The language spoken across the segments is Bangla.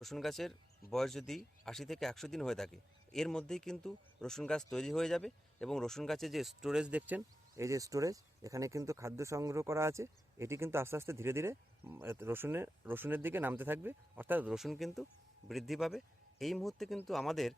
রসুন গাছের বয়স যদি আশি থেকে একশো দিন হয়ে থাকে, এর মধ্যেই কিন্তু রসুন গাছ তৈরি হয়ে যাবে এবং রসুন গাছের যে স্টোরেজ দেখছেন, এই যে স্টোরেজ এখানে কিন্তু খাদ্য সংগ্রহ করা আছে। এটি কিন্তু আস্তে আস্তে ধীরে ধীরে রসুনের রসুনের দিকে নামতে থাকবে। অর্থাৎ রসুন কিন্তু বৃদ্ধি পাবে। এই মুহূর্তে কিন্তু আমাদের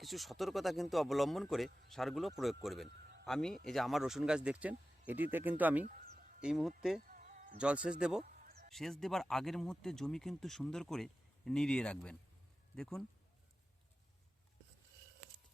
কিছু সতর্কতা কিন্তু অবলম্বন করে সারগুলো প্রয়োগ করবেন। আমি এই যে আমার রসুন গাছ দেখছেন, এটিতে কিন্তু আমি এই মুহূর্তে জলসেচ দেব। সেচ দেবার আগের মুহূর্তে জমি কিন্তু সুন্দর করে নিড়িয়ে রাখবেন। দেখুন।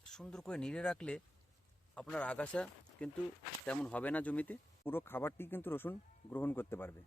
সুন্দর করে নিড়ে রাখলে আপনার আগাছা কিন্তু তেমন হবে না জমিতে। পুরো খাবারটি কিন্তু রসুন গ্রহণ করতে পারবে।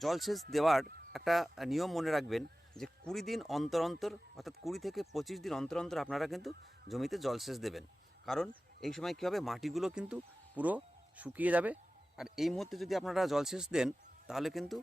জলসেচ দেওয়ার একটা নিয়ম মনে রাখবেন যে কুড়ি দিন অন্তর অন্তর অর্থাৎ কুড়ি থেকে পঁচিশ দিন অন্তর অন্তর আপনারা কিন্তু জমিতে জলসেচ দেবেন। কারণ এই সময় কী হবে? মাটিগুলো কিন্তু পুরো শুকিয়ে যাবে। আর এই মুহূর্তে যদি আপনারা জলসেচ দেন, তাহলে কিন্তু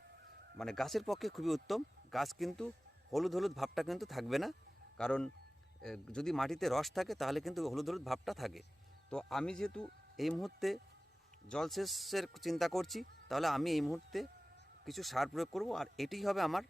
মানে গাছের পক্ষে খুবই উত্তম। গাছ কিন্তু হলুদ হলুদ ভাবটা কিন্তু থাকবে না। কারণ যদি মাটিতে রস থাকে তাহলে কিন্তু হলুদ হলুদ ভাবটা থাকে। তো আমি যেহেতু এই মুহূর্তে জলসেচের চিন্তা করছি, তাহলে আমি এই মুহূর্তে কিছু সার প্রয়োগ করব আর এটিই হবে আমার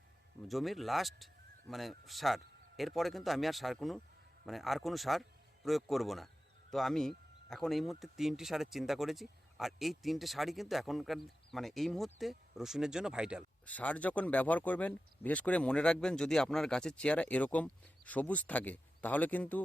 জমির লাস্ট মানে সার। এরপরে কিন্তু আমি আর সার কোনো মানে আর কোনো সার প্রয়োগ করব না। তো আমি এখন এই মুহূর্তে তিনটি সারের চিন্তা করেছি। আর এই তিনটে সারই কিন্তু এখনকার মানে এই মুহূর্তে রসুনের জন্য ভাইটাল সার যখন ব্যবহার করবেন, বিশেষ করে মনে রাখবেন যদি আপনার গাছের চেহারা এরকম সবুজ থাকে, তাহলে কিন্তু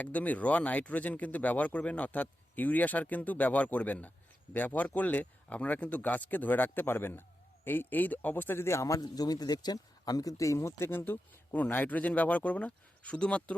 একদমই র নাইট্রোজেন কিন্তু ব্যবহার করবেন না, অর্থাৎ ইউরিয়া সার কিন্তু ব্যবহার করবেন না। ব্যবহার করলে আপনারা কিন্তু গাছকে ধরে রাখতে পারবেন না। এই এই অবস্থা যদি আমার জমিতে দেখছেন, আমি কিন্তু এই মুহূর্তে কিন্তু কোনো নাইট্রোজেন ব্যবহার করব না। শুধুমাত্র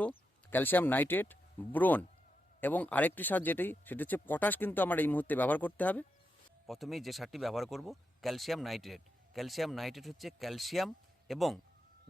ক্যালসিয়াম নাইট্রেট ব্রোন এবং আরেকটি সার যেটি, সেটি হচ্ছে পটাশ কিন্তু আমার এই মুহূর্তে ব্যবহার করতে হবে। প্রথমেই যে সারটি ব্যবহার করব, ক্যালসিয়াম নাইট্রেট। ক্যালসিয়াম নাইট্রেট হচ্ছে ক্যালসিয়াম এবং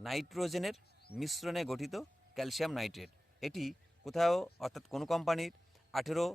নাইট্রোজেনের মিশ্রণে গঠিত ক্যালসিয়াম নাইট্রেট। এটি কোথাও, অর্থাৎ কোনো কোম্পানির আঠেরো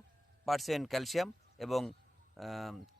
পার্সেন্ট ক্যালসিয়াম এবং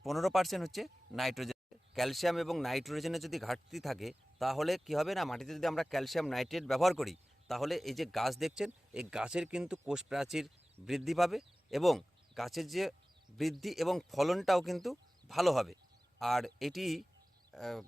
পনেরো পার্সেন্ট হচ্ছে নাইট্রোজেন। ক্যালসিয়াম এবং নাইট্রোজেনের যদি ঘাটতি থাকে, তাহলে কি হবে না, মাটিতে যদি আমরা ক্যালসিয়াম নাইট্রেট ব্যবহার করি, তাহলে এই যে গাছ দেখছেন, এই গাছের কিন্তু কোষ প্রাচীর বৃদ্ধি পাবে এবং গাছের যে বৃদ্ধি এবং ফলনটাও কিন্তু ভালো হবে আর এটি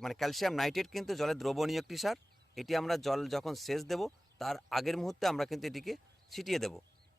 মানে ক্যালসিয়াম নাইট্রেট কিন্তু জলে দ্রবণীয় একটি সার এটি আমরা জল যখন সেচ দেব, তার আগের মুহূর্তে আমরা কিন্তু এটিকে ছিটিয়ে দেব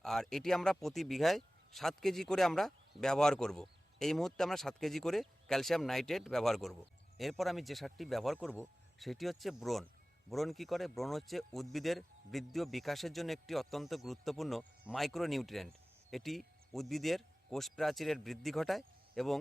আর এটি আমরা প্রতি বিঘায় সাত কেজি করে আমরা ব্যবহার করব। এই মুহূর্তে আমরা সাত কেজি করে ক্যালসিয়াম নাইট্রেট ব্যবহার করব। এরপর আমি যে সারটি ব্যবহার করব, সেটি হচ্ছে ব্রোন ব্রোন কি করে? ব্রণ হচ্ছে উদ্ভিদের বৃদ্ধি ও বিকাশের জন্য একটি অত্যন্ত গুরুত্বপূর্ণ মাইক্রোনিউট্রিয়েন্ট এটি উদ্ভিদের কোষ প্রাচীরের বৃদ্ধি ঘটায় এবং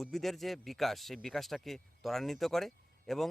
উদ্ভিদের যে বিকাশ, সেই বিকাশটাকে ত্বরান্বিত করে এবং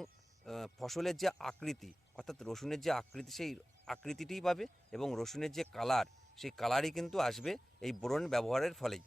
ফসলের যে আকৃতি, অর্থাৎ রসুনের যে আকৃতি, সেই আকৃতিটিই পাবে এবং রসুনের যে কালার সেই কালারই কিন্তু আসবে এই বোরন ব্যবহারের ফলেই।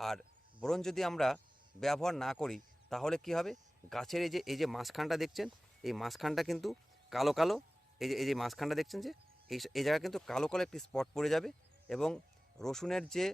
আর বোরন যদি আমরা ব্যবহার না করি, তাহলে কি হবে? গাছের এই যে এই যে মাঝখানটা দেখছেন, এই মাঝখানটা কিন্তু কালো কালো, এই যে এই যে মাঝখানটা দেখছেন যে, এই এই জায়গায় কিন্তু কালো কালো একটি স্পট পড়ে যাবে এবং রসুনের যে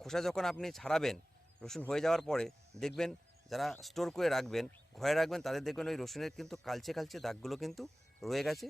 খোসা যখন আপনি ছাড়াবেন, রসুন হয়ে যাওয়ার পরে দেখবেন যারা স্টোর করে রাখবেন, ঘরে রাখবেন, তাদের দেখবেন ওই রসুনের কিন্তু কালচে কালচে দাগগুলো কিন্তু রয়ে গেছে।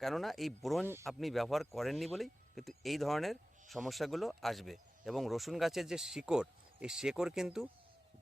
কেননা এই ব্রোন আপনি ব্যবহার করেননি বলেই কিন্তু এই ধরনের সমস্যাগুলো আসবে এবং রসুন গাছের যে শিকড়, এই শেকড় কিন্তু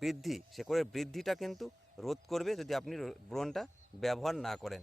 বৃদ্ধি, শেকড়ের বৃদ্ধিটা কিন্তু রোধ করবে যদি আপনি ব্রোনটা ব্যবহার না করেন।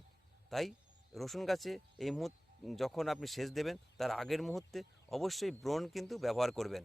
তাই রসুন গাছে এই মুহূর্ত যখন আপনি সেচ দেবেন, তার আগের মুহূর্তে অবশ্যই ব্রণ কিন্তু ব্যবহার করবেন।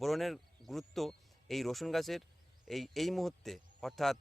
ব্রোনের গুরুত্ব এই রসুন গাছের এই এই মুহূর্তে, অর্থাৎ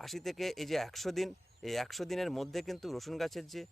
আশি থেকে এই যে একশো দিন, এই একশো দিনের মধ্যে কিন্তু রসুন গাছের যে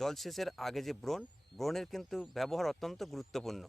জলসেচের আগে যে ব্রণ, ব্রণের কিন্তু ব্যবহার অত্যন্ত গুরুত্বপূর্ণ।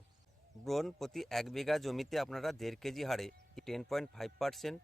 ব্রণ প্রতি এক বিঘা জমিতে আপনারা দেড় কেজি হারে টেন পয়েন্ট ফাইভ পার্সেন্ট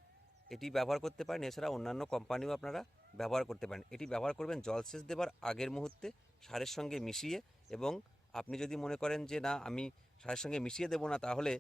এটি ব্যবহার করতে পারেন। এছাড়া অন্যান্য কোম্পানিও আপনারা ব্যবহার করতে পারেন। এটি ব্যবহার করবেন জলসেচ দেবার আগের মুহূর্তে সারের সঙ্গে মিশিয়ে এবং আপনি যদি মনে করেন যে, না, আমি সারের সঙ্গে মিশিয়ে দেবো না, তাহলে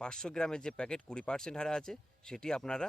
পাঁচশো গ্রামের যে প্যাকেট কুড়ি পার্সেন্ট হারে আছে, সেটি আপনারা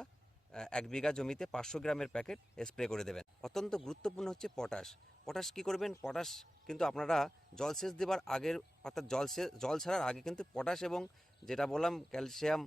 এক বিঘা জমিতে পাঁচশো গ্রামের প্যাকেট স্প্রে করে দেবেন। অত্যন্ত গুরুত্বপূর্ণ হচ্ছে পটাশ। পটাশ কী করবেন? পটাশ কিন্তু আপনারা জলসেচ দেবার আগের, অর্থাৎ জলসেচ জল ছাড়ার আগে কিন্তু পটাশ এবং যেটা বললাম, ক্যালসিয়াম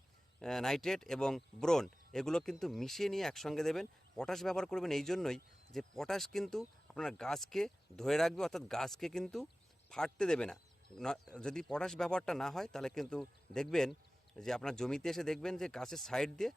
নাইট্রেট এবং ব্রোন, এগুলো কিন্তু মিশিয়ে নিয়ে একসঙ্গে দেবেন। পটাশ ব্যবহার করবেন এই জন্যই যে পটাশ কিন্তু আপনার গাছকে ধরে রাখবে, অর্থাৎ গাছকে কিন্তু ফাটতে দেবে না। যদি পটাশ ব্যবহারটা না হয়, তাহলে কিন্তু দেখবেন যে আপনার জমিতে এসে দেখবেন যে গাছের সাইড দিয়ে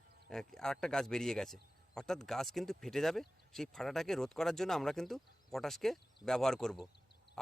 আর একটা গাছ বেরিয়ে গেছে। অর্থাৎ গাছ কিন্তু ফেটে যাবে, সেই ফাটাটাকে রোধ করার জন্য আমরা কিন্তু পটাশকে ব্যবহার করব।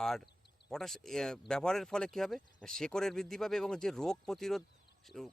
আর পটাশ ব্যবহারের ফলে কী হবে? শেকড়ের বৃদ্ধি পাবে এবং যে রোগ প্রতিরোধ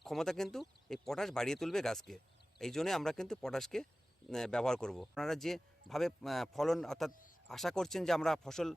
ক্ষমতা কিন্তু এই পটাশ বাড়িয়ে তুলবে গাছকে। এই জন্যে আমরা কিন্তু পটাশকে ব্যবহার করব। আপনারা যেভাবে ফলন অর্থাৎ আশা করছেন যে আমরা ফসল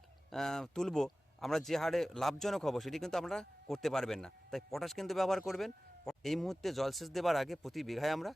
তুলব, আমরা যে হারে লাভজনক হব সেটি কিন্তু আমরা করতে পারবেন না। তাই পটাশ কিন্তু ব্যবহার করবেন। এই মুহূর্তে জলসেচ দেওয়ার আগে প্রতি বিঘায় আমরা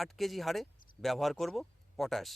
আট কেজি হারে ব্যবহার করব পটাশ।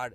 আর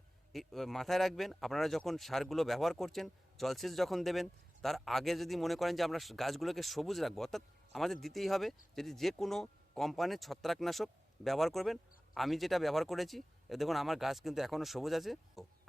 মাথায় রাখবেন, আপনারা যখন সারগুলো ব্যবহার করছেন জলসেচ যখন দেবেন, তার আগে যদি মনে করেন যে আমরা গাছগুলোকে সবুজ রাখব, অর্থাৎ আমাদের দিতেই হবে, যদি যে কোনো কোম্পানির ছত্রাকনাশক ব্যবহার করবেন আমি যেটা ব্যবহার করেছি দেখুন আমার গাছ কিন্তু এখনও সবুজ আছে।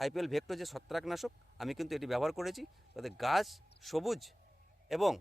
আইপিএল ভেক্টর যে ছত্রাকনাশক, আমি কিন্তু এটি ব্যবহার করেছি। তাতে গাছ সবুজ এবং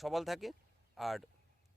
সবল থাকে। আর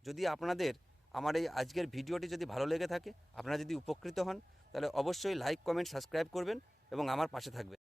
যদি আপনাদের আমার এই আজকের ভিডিওটি যদি ভালো লেগে থাকে, আপনারা যদি উপকৃত হন, তাহলে অবশ্যই লাইক, কমেন্ট, সাবস্ক্রাইব করবেন এবং আমার পাশে থাকবেন।